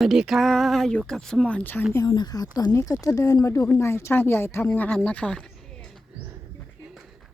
สวัสดีค่ะ อยู่กับสมอนชาแนลนะคะ ตอนนี้ก็จะเดินมาดูนายช่างใหญ่ทำงานนะคะ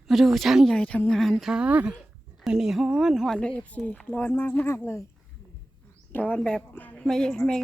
มาดูช่างใหญ่ทำงานค่ะวันนี้ฮ้อนฮ้อนด้วยเอฟซีร้อนมากมากๆเลย ร้อนแบบไม่ไม่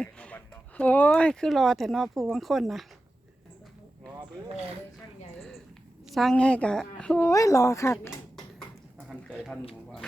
โอ้ยคือรอแต่นอปูบางคนนะสร้างไงกะโอ้ยรอค่ะหันใจท่านหมู่บ้าน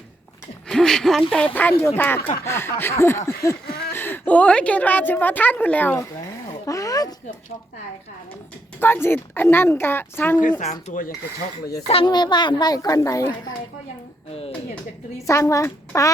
หันใจท่านอยู่ค่ะ โอ้ยคิดว่าสิว่าท่านไปแล้วแล้วป้าดเกือบช็อกตายค่ะนั้นก้อนสิอันนั้นกะสั่งคือสามตัวยังกระช็อกเลยยายสั่งแม่บ้านไว้ก่อนใดสายใดก็ยังเออไม่เห็นจะกรี๊ดสั่งว่าป้า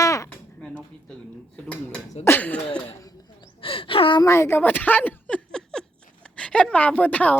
แม่นกพี่ตื่นสะดุ้งเลยสะดุ้งเลยอะหาใหม่กับว่าท่านเฮ็ดบาปผู้เฒ่า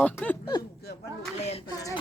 เกือบว่าลูกแลนไปแล้ว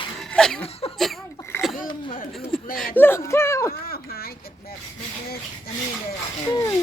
ลืมอะลูกแลนลืมข้าว อ้หายกับแบบไม่ได้อันนี้เลยอะโอ้ย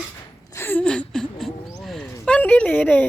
มันอีหลีเด้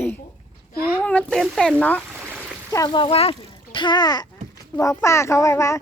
มันตื่นเต้นเนาะจะบอกว่าถ้าบอกป้าเขาไว้ว่า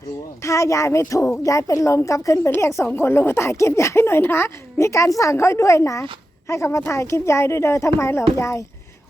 ถ้ายายไม่ถูกยายเป็นลมกลับขึ้นไปเรียกสองคนลงมาถ่ายคลิปยายหน่อยนะ มีการสั่งเขาด้วยนะ ให้เขามาถ่ายคลิปยายด้วยเด้อทำไมเหรอยาย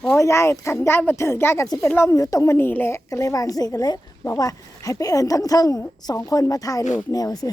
โอ้ยายขันยายมาถึงยายก็สิเป็นลมอยู่ตรงมันนี่แหละก็เลยวางสิก็เลย บอกว่า ให้ไปเอิญทั้งทั้งๆสองคนมาถ่ายรูปแนวสิ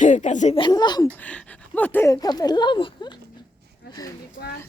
ถือกันสิเป็นลม บ่ถือก็เป็นลม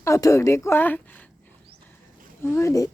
เอาถือดีกว่าโอ้ยดิ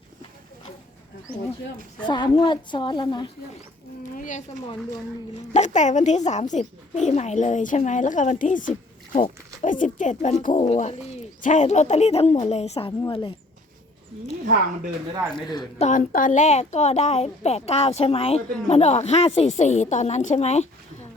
หัวเชื่อมสามงวดซ้อนแล้วนะอืมยายสมอนดวงดีมากตั้งแต่วันที่สามสิบปีใหม่เลยใช่ไหมแล้วก็วันที่สิบหกไปสิบเจ็ดวันครูอะใช่ลอตเตอรี่ทั้งหมดเลยสามงวดเลยอีทางมันเดินไม่ได้ไม่เดินตอนตอนแรกก็ได้แปดเก้าใช่ไหมมันออกห้าสี่สี่ตอนนั้นใช่ไหม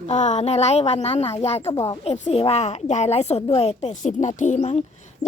เอ่อในไลฟ์วันนั้นน่ะยายก็บอกเอฟซีว่ายายไลฟ์สดด้วย แต่สิบนาทีมั้ง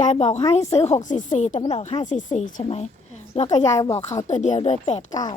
ยายบอกให้ซื้อหกสี่สี่แต่มันออกห้าสี่สี่ใช่ไหมแล้วก็ยายบอกเขาตัวเดียวด้วยแปดเก้า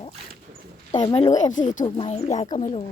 แต่ไม่รู้เอฟซีถูกไหมยายก็ไม่รู้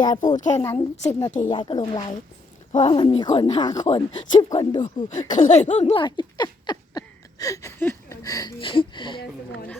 ยายพูดแค่นั้นสิบนาทียายก็ลงไลฟ์เพราะว่ามันมีคนห้าคนสิบคนดู ก็เลยลงไลฟ์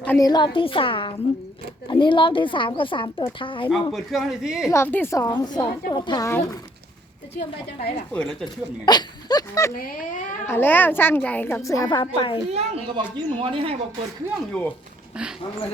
อันนี้รอบที่สาม อันนี้รอบที่สามก็สามตัวท้ายเอาเนาะเปิดเครื่องให้ทีรอบที่สองสองตัวท้ายจะเชื่อมได้จังไรล่ะเปิดแล้วจะเชื่อมยังไงเอาแล้วเอาแล้วช่างใหญ่กับเสือพาไปเปิดเครื่องก็บอกยื่นหัวนี่ให้บอกเปิดเครื่องอยู่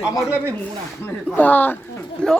เอามาด้วยไม่หูนะบอกลุ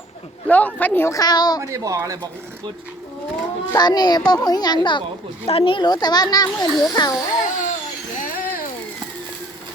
ลุงพันหิวเขาวไม่ได้บอกอะไรบอกเปิดตอนนี้บ่หุยหยังดอก ตอนนี้รู้แต่ว่าหน้ามืดหิวเขาว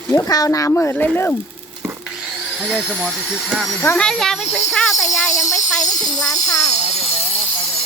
หิวข้าวหน้ามืดเลยลืม ให้ยายสมอไปซื้อข้าวไม่เขาให้ยายไปซื้อข้าวแต่ยายยังไม่ไปไม่ถึงร้านข้าว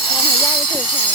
ขาให้ยายไปถือข้าว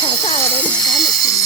ข้าวเช้าได้หนูได้ไม่กิน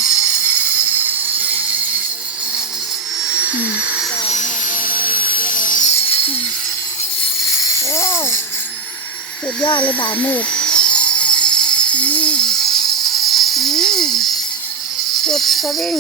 อืมโอ้สุดยอดเลยบ่ามืดอืมอืมสุดสวิง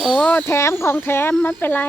โอ้ แถมของแถมมันเป็นไร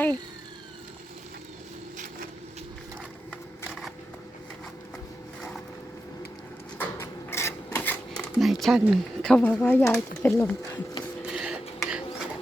นาย ช่างเขาบอกว่ายายจะเป็นลม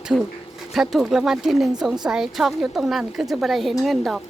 ถูกถ้าถูกรางวัลที่หนึ่งสงสัยช็อกอยู่ตรงนั้น คือจะไม่ได้เห็นเงินดอก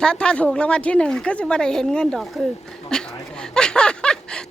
ถ้าถ้าถูกรางวัลที่หนึ่งก็จะไม่ได้เห็นเงินดอกคือ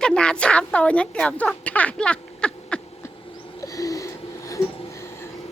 ขนาดสามโตยังเกือบช็อกตายละ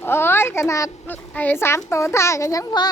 โอ้ยขนาดไอ้สามโตท้ายก็ยังว่า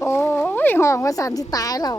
โอ้ยห้องว่าสันสิตายแล้ว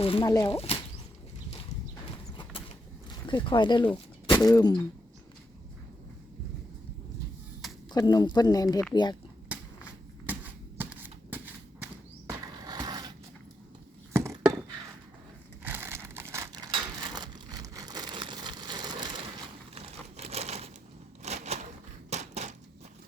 ปูนมาแล้วค่อยๆได้ลูกปืมคนหนุ่มคนแนนเห็ดเวียก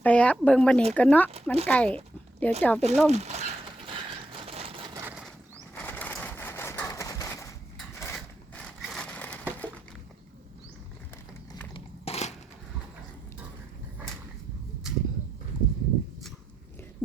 ไปอะเบิ่งบันนี้ก็เนาะมันไก่เดี๋ยวจะเอาเป็นล่ม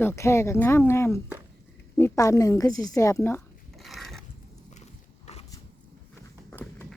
ดอกแค่ก็งามงามมีปลาหนึ่งคือสิแสบเนาะ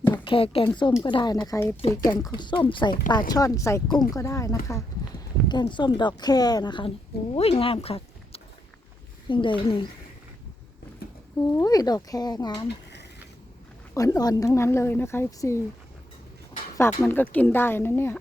ดอกแค่แกงส้มก็ได้นะคะปีแกงส้มใส่ปลาช่อนใส่กุ้งก็ได้นะคะ แกงส้มดอกแค่นะคะโอ้ยงามค่ะยังไงนี่อุ้ยดอกแคงามอ่อนๆทั้งนั้นเลยนะคะซีฝักมันก็กินได้นะเนี่ย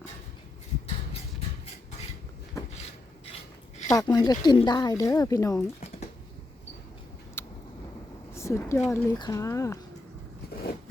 ฝักมันก็กินได้เด้อพี่น้อง สุดยอดเลยค่ะ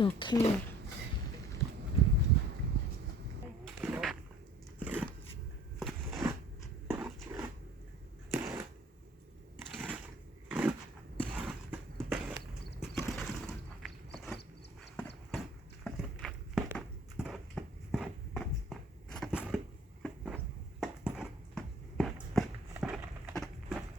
ดอกแค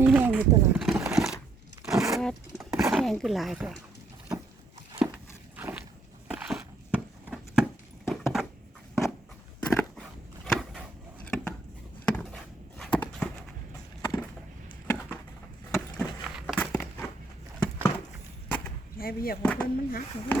นี่แห้งอยู่ตลอดวัดแห้งคือหลายกว่าแค่เบียกของเพิ่อนมันหักของเพิ่อน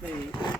เอ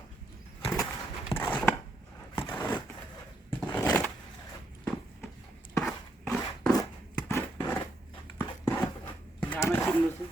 งยายมาชิมดูสิ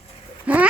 ฮะ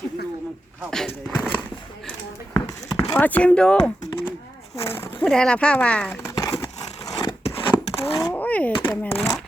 ชิมดูมันเข้าไปเลยขอชิมดูผู้ใดละผ้าว่าโอ้ยจะแม่นเนาะ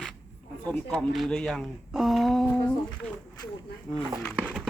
มันกลมกล่อมดีหรือยังอ๋ออืม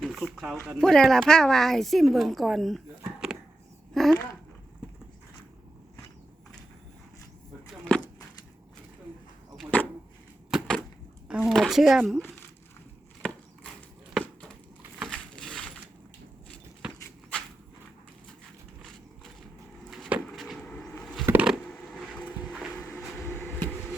มันคลุกเคล้ากันผู้ใดละผ้าว่าให้ซิมเบิ่งก่อนฮะเอาหัวเชื่อม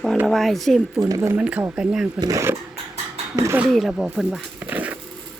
พอละวายซิมปุ่นเบิ่งมันเข้ากันย่างเพิ่นมันก็ดีระบอกเพิ่นว่า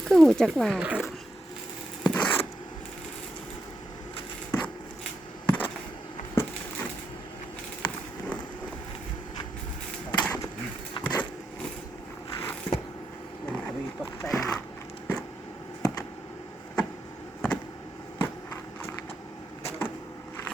คือหูจักว่า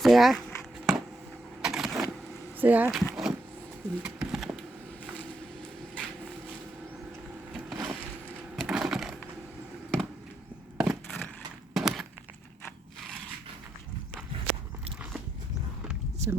เสือ เสือ สำห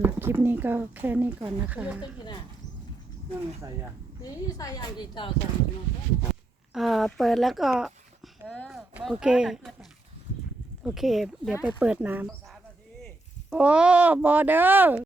รับคลิปนี้ก็แค่นี้ก่อนนะคะ นั่งใส่ยา นี่ใส่ยางดีเจ้าใส่เนาะเอ่อ เปิดแล้วก็ เออโอเค โอเค เดี๋ยวไปเปิดน้ำ โอ้บอเดอร์